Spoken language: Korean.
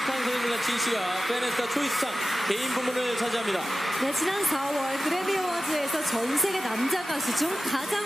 방탄소년단 진씨가 페네스타 초이스상 개인 부문을 차지합니다. 네, 지난 4월 그래미 어워즈에서 전 세계 남자 가수 중 가장